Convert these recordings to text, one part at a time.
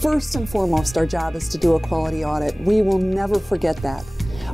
First and foremost, our job is to do a quality audit. We will never forget that.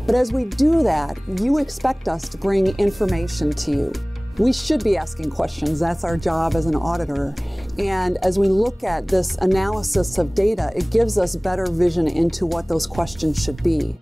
But as we do that, you expect us to bring information to you. We should be asking questions. That's our job as an auditor. And as we look at this analysis of data, it gives us better vision into what those questions should be.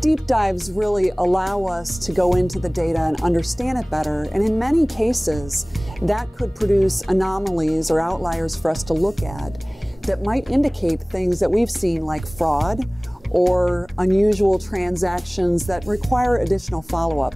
Deep dives really allow us to go into the data and understand it better, and in many cases, that could produce anomalies or outliers for us to look at that might indicate things that we've seen like fraud or unusual transactions that require additional follow-up.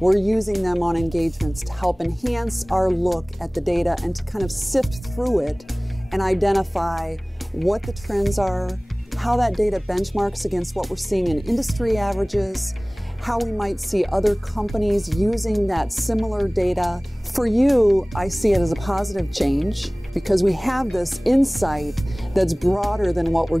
We're using them on engagements to help enhance our look at the data and to kind of sift through it and identify what the trends are, how that data benchmarks against what we're seeing in industry averages, how we might see other companies using that similar data. For you, I see it as a positive change because we have this insight that's broader than what we're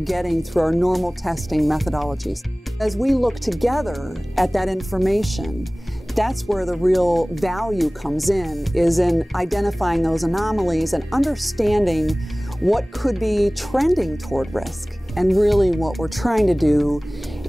getting through our normal testing methodologies. As we look together at that information, that's where the real value comes in, is in identifying those anomalies and understanding what could be trending toward risk. And really what we're trying to do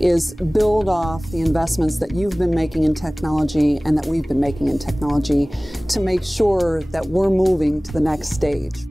is build off the investments that you've been making in technology and that we've been making in technology to make sure that we're moving to the next stage.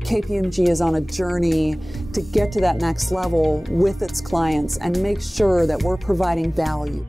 KPMG is on a journey to get to that next level with its clients and make sure that we're providing value.